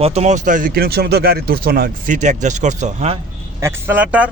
প্রথম অবস্থায় যে কীরকম সময় তো গাড়ি তুলছো না সিট অ্যাডজাস্ট করছ হ্যাঁ? Accelerator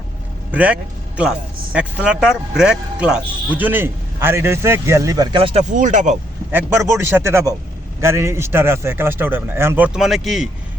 brake clutch accelerator brake clutch বুঝুনি? আর এটা হচ্ছে গিয়ার লিভার ক্লাসটা ফুল ডাবাও একবার বডির সাথে ডাবাও গাড়ি স্টারে আছে ক্লাসটা উঠাবে না। এখন বর্তমানে কি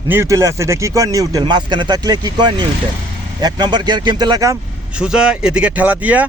নিউটেলে আছে? এটা কি কয়? নিউটেল মাঝখানে থাকলে কি কয়? নিউটেল এক নম্বর গিয়ার কিনতে লাগাম। সোজা এদিকে ঠেলা দিয়া,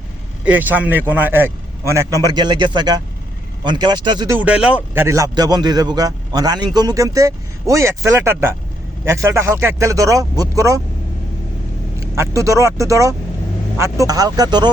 এ সামনে কোনা এক। অন এক নম্বর গিয়ার লেগে গা। অন ক্লাসটা যদি উঠাইলাও গাড়ি লাভ দেওয়া বন্ধ হয়ে যাব গা অন রানিং করব কেমতে? ওই এক্সেলেটারটা এক্সেলটা হালকা একতালে ধরো বুত করো। আটটু ধরো আটটু ধরো। আটটু হালকা ধরো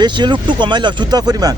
বেশি হলে একটু কমাইলাও সুতা পরিমাণ।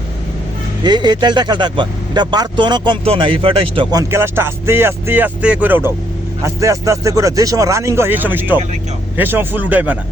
এই এই তেলটা খেয়াল রাখবা। এটা বাড়তো না কমতো না এই ফেটা স্টক অন ক্লাসটা আস্তে আস্তে আস্তে করে উঠাও। আস্তে আস্তে আস্তে করে যে সময় রানিং হয় সেই সময় স্টক সেই সময় ফুল উঠাইবে না।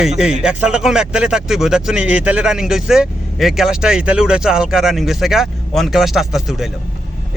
এই এই এক সালটা কলম এক তালে থাকতেই দেখছ নি এই তালে রানিং রয়েছে এই ক্লাসটা এই তালে উঠাইছো হালকা রানিং রয়েছে গা অন ক্লাসটা আস্তে আস্তে উঠাইলো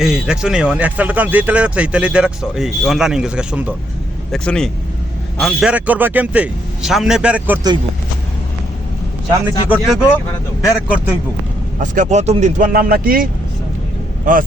এই দেখছ নি অন এক সালটা কলম যে তালে রাখছো এই তালে দিয়ে রাখছো। এই অন রানিং রয়েছে গা সুন্দর। দেখছ নি? এখন ব্যারেক করবা কেমতে? সামনে ব্যারেক করতে হইব। সামনে কি করতে হইব? ব্যারেক করতে হইব। আজকে প্রথম দিন তোমার নাম নাকি?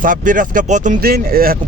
সাব্বির। আজকে প্রথম দিন।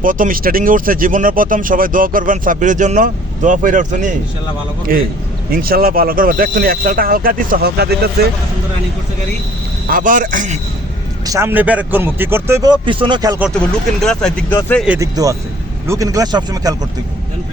প্রথম স্টার্টিং এ উঠছে জীবনের প্রথম সবাই দোয়া করবেন সাব্বিরের জন্য। দোয়া করে উঠছো নি? ইনশাআল্লাহ ভালো করবে। ইনশাল্লাহ ভালো করবা। দেখছ নি একসালটা হালকা দিছো হালকা দিতেছে। আবার সামনে ব্যারেক করব। কি করতে হইব? পিছনেও খেয়াল করতে হইব। লুকিং গ্লাস এদিক দিয়ে আছে এদিক দিয়েও আছে। লুকিং গ্লাস সবসময় খেয়াল করতে হইব।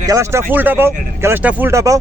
ক্লাসটা ফুল ডাবাও ক্লাসটা ফুল ডাবাও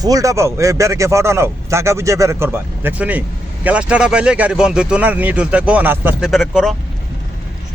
ফুল ডাবাও এ ব্যারেকে ফাটা নাও। চাকা বুঝে ব্যারেক করবা। দেখছ নি? ক্লাসটা ডাবাইলে গাড়ি বন্ধ হইতো না নিট উল থাকব আস্তে আস্তে ব্যারেক করো।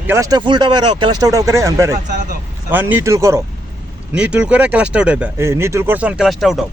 ক্লাসটা ফুল ডাবাই রাও ক্লাসটা উঠাও করে ব্যারেক। চারা দাও আর নিটুল করো। নিটুল করে ক্লাসটা উঠাইবা। এই নিটুল করছ ক্লাসটা উঠাও।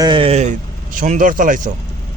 এই সুন্দর চালাইছো।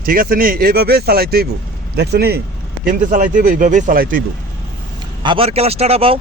ঠিক আছে নি? এইভাবে চালাইতে হইব। দেখছ নি কেমতে চালাইতে হইব? এইভাবেই চালাইতে হইব। আবার ক্লাসটা ডাবাও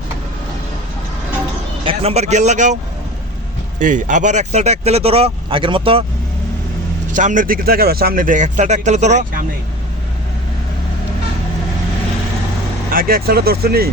এক নম্বর গেল লাগাও। এই আবার একসালটা একতালে ধরো আগের মতো। সামনের দিকে তাকাবে সামনে দিকে একসালটা একতালে ধরো। সামনে। আগে একসালটা ধরছো নি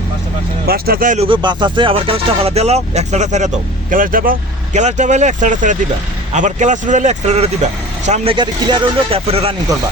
বাসটা যাই লোক বাস আছে আবার ক্লাসটা ভাড়া দিলাও একসালটা ছেড়ে দাও। ক্লাস যাবা ক্লাস যাবাইলে একসালটা ছেড়ে দিবা। আবার ক্লাস দিলে একসালটা দিবা। সামনে গাড়ি ক্লিয়ার হইল তারপরে রানিং করবা।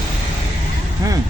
হুম।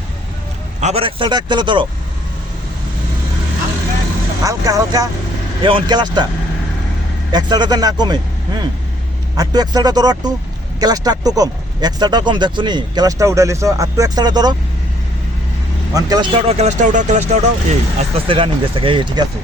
আবার একসালটা একতালে ধরো। হালকা হালকা। এখন ক্লাসটা। একসালটাতে না কমে। হুম। আটটু একসালটা ধরো আটটু। ক্লাসটা আটটু কম। একসালটা কম দেখছ নি? ক্লাসটা উঠাইলিছ আটটু একসালটা ধরো। অন ক্লাসটা উঠাও ক্লাসটা উঠাও ক্লাসটা উঠাও। এই আস্তে আস্তে রানিং গেছে। এই ঠিক আছে।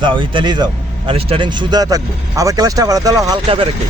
যাও ইতালি যাও। আর স্টার্টিং সুদা থাকব। আবার ক্লাসটা ভাড়া দিলো হালকা বেরেকে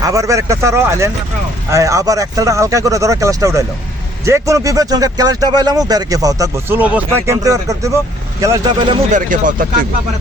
আবার বেরেকটা ছাড়ো আলেন। আ- আবার একসালটা হালকা করে ধরো ক্লাসটা উঠাইলো যে কোনো বিপদ সঙ্গে ক্লাসটা পাইলামও বেরেকে পাও থাকব। চুল অবস্থা কেমতে বের করতে হইব ক্লাসটা পাইলামও বেরেকে পাও থাকতে পাপারা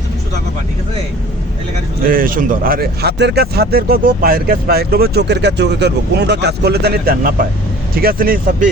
সুন্দর। আর হাতের কাজ হাতের করব পায়ের কাজ পায়ের করব চোখের কাজ চোখে করব। কোনোটা কাজ করলে জানি দেন না পায়। ঠিক আছে নি সাব্বি?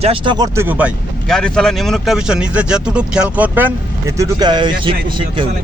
চেষ্টা করতে হবে ভাই। গাড়ি চালান এমন একটা বিষয় নিজে যতটুকু খেয়াল করবেন এতটুকু শিখ- শিখতে হবে।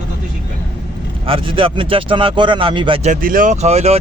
আর যদি আপনি চেষ্টা না করেন আমি বাজ্যা দিলেও খাওয়াইলেও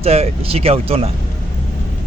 শিখা হইতো না।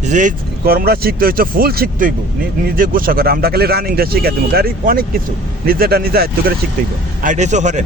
যে কর্মটা শিখতে হয়েছে ফুল শিখতে হইব। নিজে গোসা করে। আমরা খালি রানিংটা শিখাই দেবো গাড়ি অনেক কিছু। নিজেটা নিজে আয়ত্ত করে শিখতে হইব। আর এটা হচ্ছে হরেন।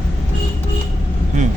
হুম।